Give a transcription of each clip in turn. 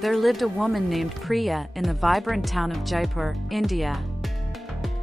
there lived a woman named Priya in the vibrant town of Jaipur, India.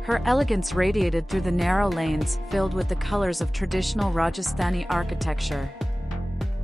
Her elegance radiated through the narrow lanes filled with the colors of traditional Rajasthani architecture.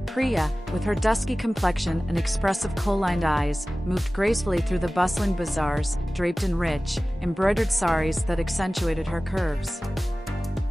Priya, with her dusky complexion and expressive kohl-lined eyes, moved gracefully through the bustling bazaars, draped in rich, embroidered saris that accentuated her curves.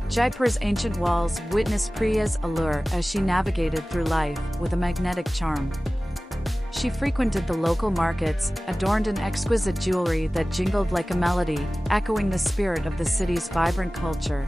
Jaipur's ancient walls witnessed Priya's allure as she navigated through life with a magnetic charm. She frequented the local markets, adorned in exquisite jewelry that jingled like a melody, echoing the spirit of the city's vibrant culture.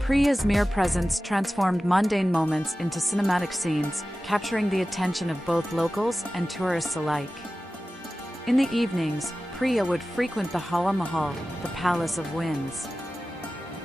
Priya's mere presence transformed mundane moments into cinematic scenes, capturing the attention of both locals and tourists alike. In the evenings, Priya would frequent the Hawa Mahal, the Palace of Winds.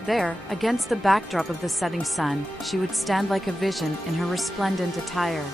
There, against the backdrop of the setting sun, she would stand like a vision in her resplendent attire.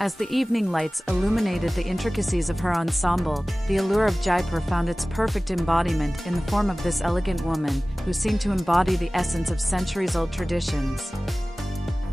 As the evening lights illuminated the intricacies of her ensemble, the allure of Jaipur found its perfect embodiment in the form of this elegant woman, who seemed to embody the essence of centuries-old traditions.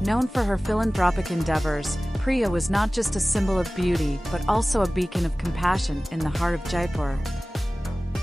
Known for her philanthropic endeavors, Priya was not just a symbol of beauty but also a beacon of compassion in the heart of Jaipur.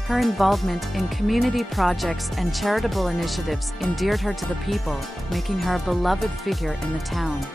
Her involvement in community projects and charitable initiatives endeared her to the people, making her a beloved figure in the town.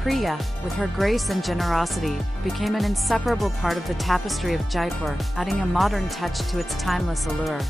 Priya, with her grace and generosity, became an inseparable part of the tapestry of Jaipur, adding a modern touch to its timeless allure.